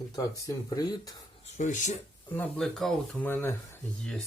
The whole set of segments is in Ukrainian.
І так, всім привіт. Що ще на блекаут у мене є.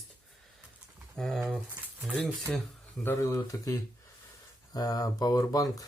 Е, Жінці дарили отакий е, павербанк.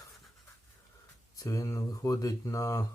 Це він виходить на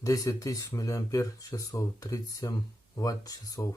10 тисяч мАч часов, 37 Вт часов.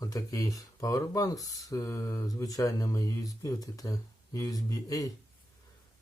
Отакий павербанк з е, звичайними USB, це USB-A,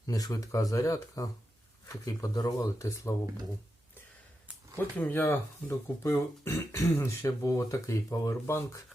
не швидка зарядка. Такий подарували, та й слава Богу. Потім я докупив ще був такий павербанк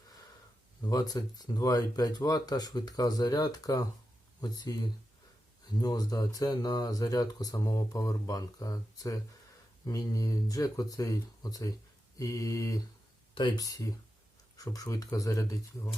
22,5 Вт, швидка зарядка. Оці гнізда. Це на зарядку самого павербанка. Це міні-джек оцей, оцей і Type-C, щоб швидко зарядити його.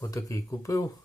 Отакий купив.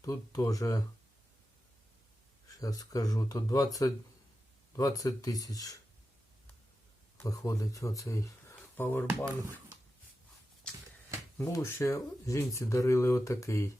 Тут теж, зараз скажу, тут 20 20 тисяч виходить оцей павербанк. Був ще жінці дарили отакий.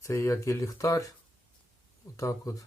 Це як і ліхтар. Отак от.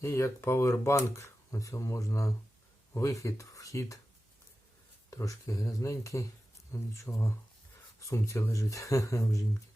І як павербанк. Ось можна вихід, вхід. Трошки грязненький. Ну нічого. В сумці лежить в жінки.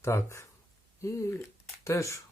Так. І теж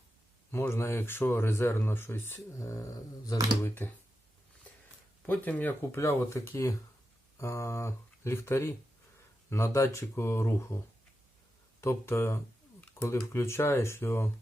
можна, якщо резервно щось е, заживити. Потім я купляв отакі а, ліхтарі на датчику руху. Тобто, коли включаєш його,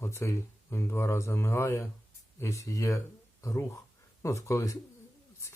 оцей він два рази мигає, якщо є рух, ну, коли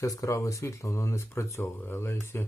яскраве світло, воно не спрацьовує, але якщо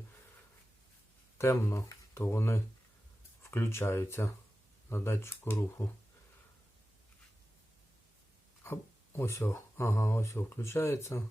темно, то вони включаються на датчику руху. А, ось, ага, ось включається.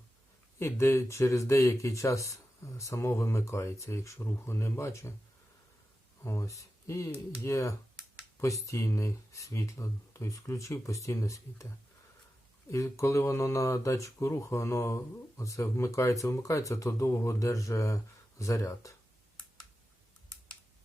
І де, через деякий час е, само вимикається, якщо руху не бачу. Ось. І є постійне світло. Тобто включив постійне світло. І коли воно на датчику руху, воно оце вмикається, вмикається, то довго держить заряд.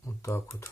Отак от.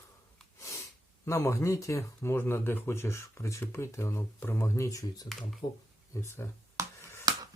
На магніті можна де хочеш причепити, воно примагнічується, там хоп, і все.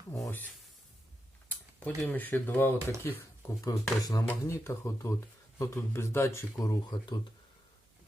Ось. Потім ще два отаких купив теж на магнітах. Отут. Ну, тут без датчику руха, тут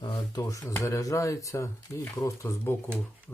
е, тож заряджається і просто збоку е,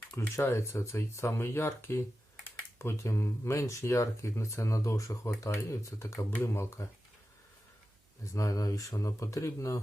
включається цей самий яркий, потім менш яркий, це надовше хватає. І це така блималка. Не знаю навіщо вона потрібна.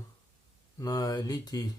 На літій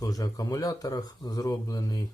теж акумуляторах зроблений.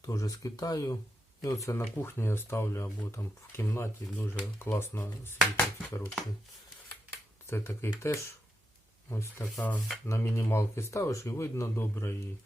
Теж з Китаю. І оце на кухні я ставлю або там в кімнаті дуже класно світить. коротше. Це такий теж ось така на мінімалки ставиш і видно добре, і е,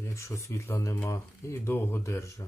якщо світла нема, і довго держить.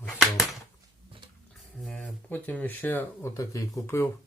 Ось. Е, Потім ще отакий купив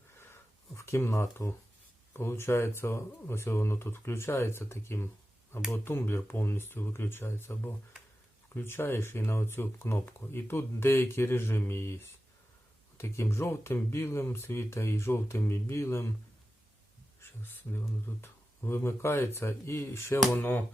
в кімнату. Получається, ось воно тут включається таким, або тумблер повністю виключається, або включаєш і на оцю кнопку. І тут деякі режими є. Таким жовтим, білим світа і жовтим і білим. Зараз де воно тут вимикається і ще воно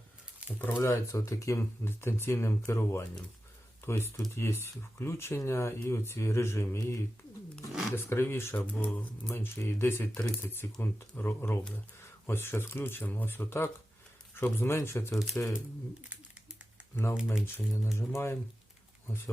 управляється таким дистанційним керуванням. Тобто тут є включення і оці режими. І яскравіше або менше і 10-30 секунд ро- робить. Ось зараз включимо, ось отак. Щоб зменшити, це на вменшення нажимаємо. Ось.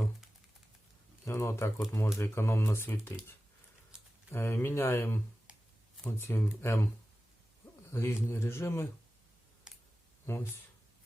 І воно так от може економно світити. Е, міняємо оці М різні режими. Ось.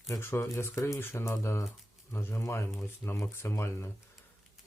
Якщо яскравіше треба, нажимаємо ось на максимальне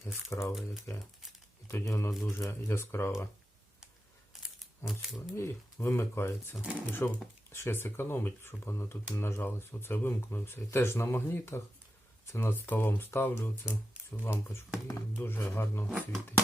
яскраве яке. І тоді воно дуже яскраве. Ось. І вимикається. І щоб ще зекономити, щоб воно тут не нажалось. Оце вимкнувся. І теж на магнітах. Це над столом ставлю це, цю лампочку і дуже гарно світить.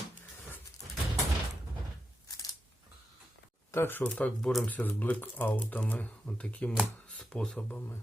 Так що так боремося з блекаутами, отакими способами.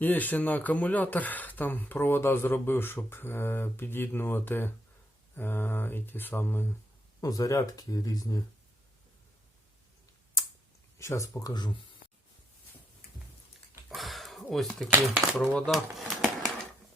Є ще на акумулятор, там провода зробив, щоб е, під'єднувати е, і ті самі ну, зарядки різні. Зараз покажу. Ось такі провода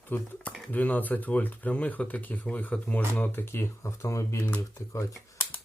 Тут 12 вольт прямих отаких виход, можна отакі автомобільні втикати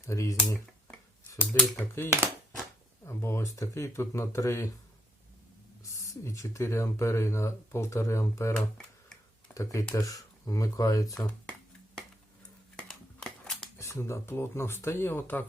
різні. Сюди такий, або ось такий тут на 3 і 4 ампери і на 1,5 ампера. Такий теж вмикається. Сюди плотно встає отак.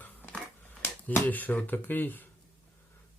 Є ще отакий.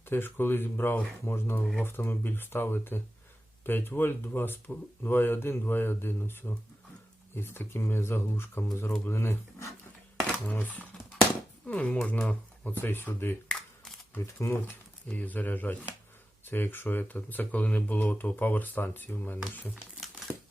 Теж колись брав, можна в автомобіль вставити 5 вольт, 2,1, 2,1 усе. І з такими заглушками зроблений. Ось. Ну і можна оцей сюди відкнути і заряджати. Це якщо це, це коли не було того павер станції в мене ще.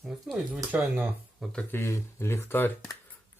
Ось, ну і звичайно, отакий ліхтар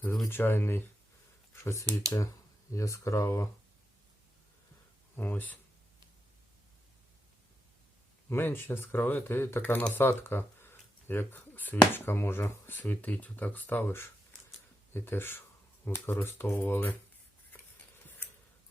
звичайний, що світить яскраво. Ось. Менш яскраве, і така насадка, як свічка може світити, отак ставиш і теж використовували.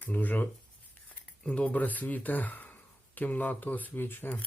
Дуже добре світить, кімнату освічує.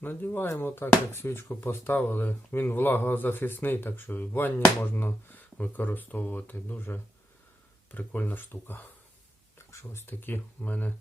Надіваємо так, як свічку поставили. Він влагозахисний, так що і в ванні можна використовувати. Дуже прикольна штука. Так що ось такі в мене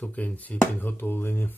首都圏地域のホトウ上に